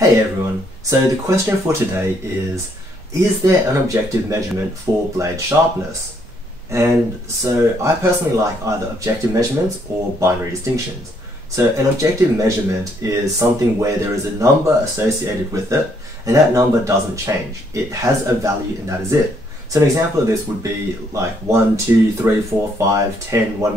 Hey everyone, so the question for today is, is there an objective measurement for blade sharpness? And so I personally like either objective measurements or binary distinctions. So an objective measurement is something where there is a number associated with it and that number doesn't change. It has a value and that is it. So an example of this would be like 1, 2, 3, 4, 5, 10, 1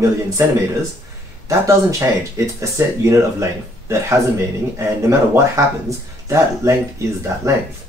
million centimeters. That doesn't change. It's a set unit of length that has a meaning and no matter what happens, that length is that length.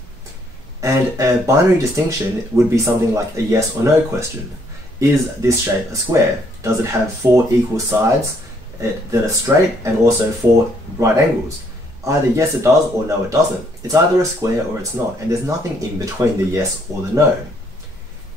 And a binary distinction would be something like a yes or no question. Is this shape a square? Does it have four equal sides eh, that are straight and also four right angles? Either yes it does or no it doesn't. It's either a square or it's not, and there's nothing in between the yes or the no.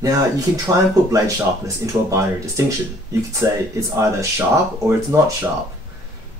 Now, you can try and put blade sharpness into a binary distinction. You could say it's either sharp or it's not sharp.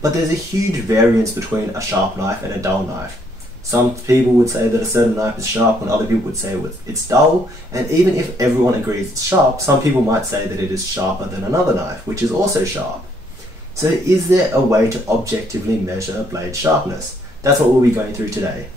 But there's a huge variance between a sharp knife and a dull knife. Some people would say that a certain knife is sharp when other people would say it's dull, and even if everyone agrees it's sharp, some people might say that it is sharper than another knife, which is also sharp. So is there a way to objectively measure blade sharpness? That's what we'll be going through today.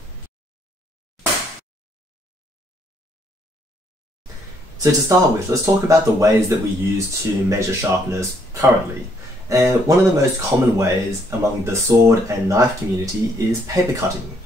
So to start with, let's talk about the ways that we use to measure sharpness currently. And one of the most common ways among the sword and knife community is paper cutting.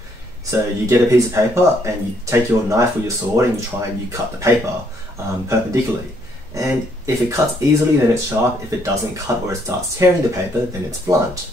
So you get a piece of paper and you take your knife or your sword and you try and you cut the paper um, perpendicularly. And if it cuts easily, then it's sharp. If it doesn't cut or it starts tearing the paper, then it's blunt.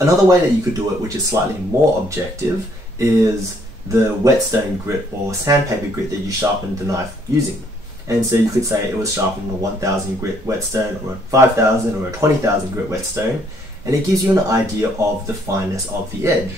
Another way that you could do it, which is slightly more objective, is the whetstone grit or sandpaper grit that you sharpen the knife using. And so you could say it was sharpened on a 1000 grit whetstone or a 5000 or a 20,000 grit whetstone, and it gives you an idea of the fineness of the edge.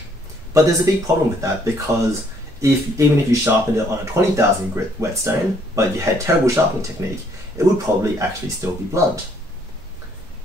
But there's a big problem with that because if even if you sharpened it on a 20,000 grit whetstone, but you had terrible sharpening technique, it would probably actually still be blunt.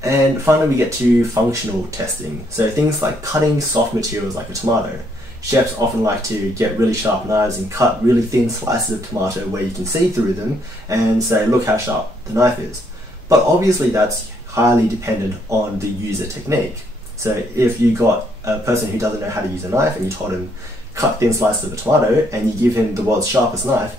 And finally we get to functional testing. So things like cutting soft materials like a tomato. Chefs often like to get really sharp knives and cut really thin slices of tomato where you can see through them and say, look how sharp the knife is. But obviously that's highly dependent on the user technique. So if you got a person who doesn't know how to use a knife and you told him cut thin slices of a tomato and you give him the world's sharpest knife,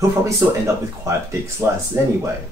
he'll probably still end up with quite thick slices anyway.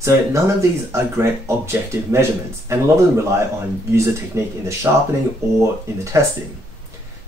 So none of these are great objective measurements and a lot of them rely on user technique in the sharpening or in the testing.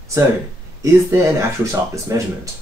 So is there an actual sharpness measurement?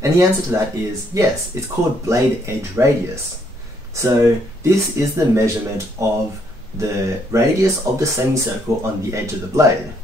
And the answer to that is yes, it's called blade edge radius. So this is the measurement of the radius of the semicircle on the edge of the blade.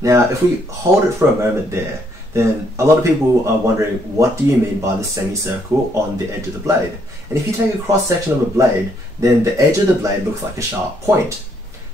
Now, if we hold it for a moment there, then a lot of people are wondering, what do you mean by the semicircle on the edge of the blade? And if you take a cross section of a blade, then the edge of the blade looks like a sharp point.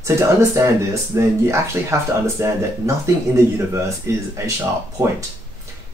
So to understand this, then you actually have to understand that nothing in the universe is a sharp point.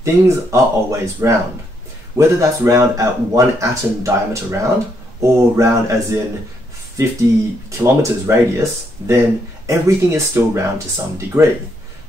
Things are always round. Whether that's round at one atom diameter round, or round as in 50 kilometers radius, then everything is still round to some degree.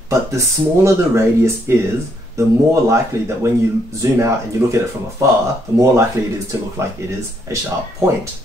But the smaller the radius is, the more likely that when you zoom out and you look at it from afar, the more likely it is to look like it is a sharp point.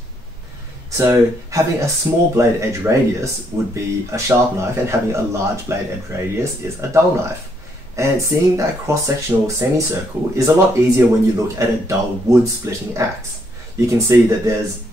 So having a small blade edge radius would be a sharp knife and having a large blade edge radius is a dull knife. And seeing that cross-sectional semicircle is a lot easier when you look at a dull wood splitting axe. You can see that there's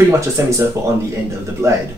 pretty much a semicircle on the end of the blade.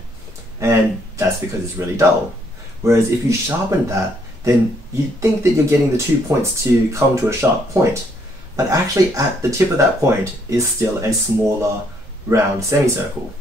And that's because it's really dull. Whereas if you sharpen that, then you think that you're getting the two points to come to a sharp point. But actually at the tip of that point is still a smaller round semicircle.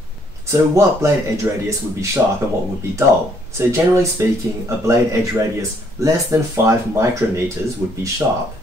So what blade edge radius would be sharp and what would be dull? So generally speaking, a blade edge radius less than 5 micrometers would be sharp.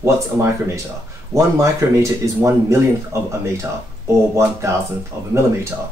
What's a micrometer? One micrometer is one millionth of a meter or one thousandth of a millimeter.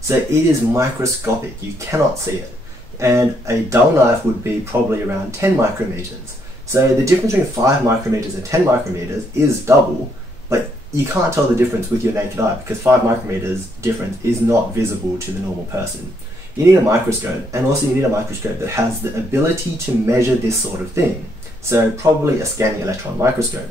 So it is microscopic, you cannot see it. And a dull knife would be probably around 10 micrometers. So the difference between 5 micrometers and 10 micrometers is double, but you can't tell the difference with your naked eye because 5 micrometers difference is not visible to the normal person. You need a microscope, and also you need a microscope that has the ability to measure this sort of thing. So probably a scanning electron microscope,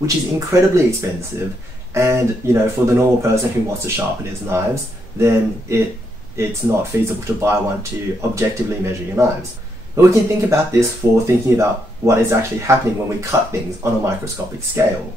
which is incredibly expensive and you know for the normal person who wants to sharpen his knives then it it's not feasible to buy one to objectively measure your knives but we can think about this for thinking about what is actually happening when we cut things on a microscopic scale.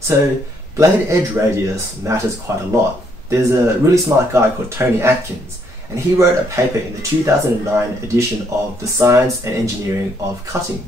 So blade edge radius matters quite a lot. There's a really smart guy called Tony Atkins, and he wrote a paper in the 2009 edition of The Science and Engineering of Cutting.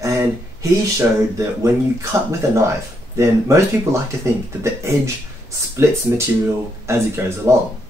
And he showed that when you cut with a knife, then most people like to think that the edge splits material as it goes along.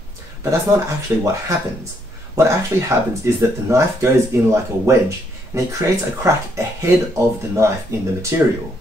But that's not actually what happens. What actually happens is that the knife goes in like a wedge and it creates a crack ahead of the knife in the material.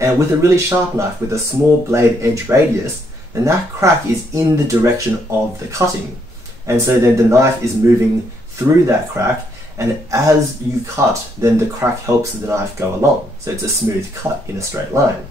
And with a really sharp knife with a small blade edge radius, then that crack is in the direction of the cutting. And so then the knife is moving through that crack and as you cut, then the crack helps the knife go along. So it's a smooth cut in a straight line.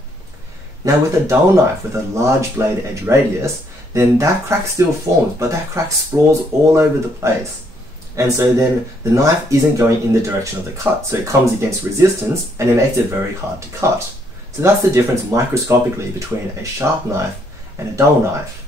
Now with a dull knife with a large blade edge radius, then that crack still forms, but that crack sprawls all over the place. And so then the knife isn't going in the direction of the cut, so it comes against resistance and it makes it very hard to cut. So that's the difference microscopically between a sharp knife and a dull knife.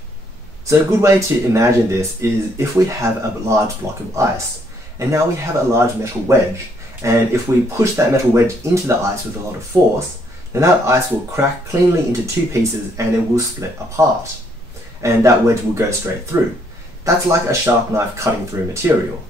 So a good way to imagine this is if we have a large block of ice, and now we have a large metal wedge, and if we push that metal wedge into the ice with a lot of force, then that ice will crack cleanly into two pieces and it will split apart. And that wedge will go straight through. That's like a sharp knife cutting through material.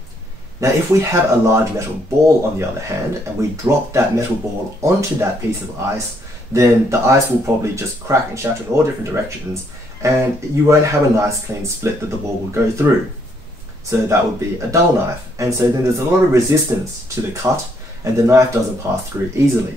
Now if we have a large metal ball on the other hand, and we drop that metal ball onto that piece of ice, then the ice will probably just crack and shatter in all different directions, and you won't have a nice clean split that the ball will go through. So that would be a dull knife. And so then there's a lot of resistance to the cut, and the knife doesn't pass through easily.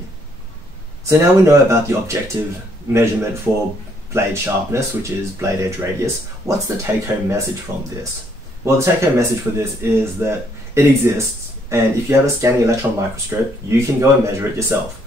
So now we know about the objective measurement for blade sharpness, which is blade edge radius. What's the take-home message from this? Well, the take-home message for this is that it exists, and if you have a scanning electron microscope, you can go and measure it yourself.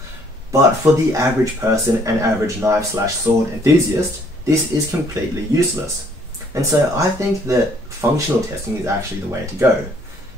But for the average person and average knife slash sword enthusiast, this is completely useless. And so I think that functional testing is actually the way to go.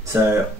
So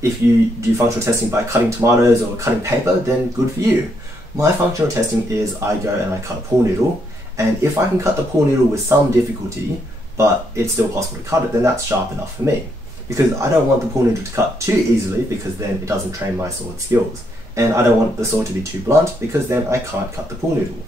if you do functional testing by cutting tomatoes or cutting paper, then good for you. My functional testing is I go and I cut a pool noodle, and if I can cut the pool noodle with some difficulty, but it's still possible to cut it, then that's sharp enough for me. Because I don't want the pool noodle to cut too easily, because then it doesn't train my sword skills. And I don't want the sword to be too blunt, because then I can't cut the pool noodle.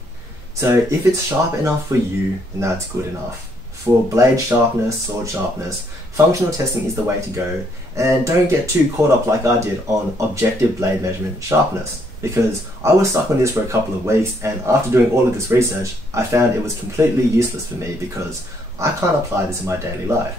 So if it's sharp enough for you, then that's good enough. For blade sharpness, sword sharpness, functional testing is the way to go, and don't get too caught up like I did on objective blade measurement sharpness because I was stuck on this for a couple of weeks and after doing all of this research, I found it was completely useless for me because I can't apply this in my daily life.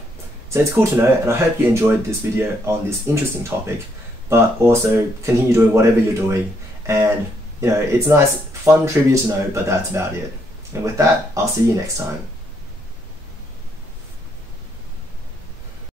So it's cool to know and I hope you enjoyed this video on this interesting topic, but also continue doing whatever you're doing and you know, it's nice, fun trivia to know, but that's about it. And with that, I'll see you next time.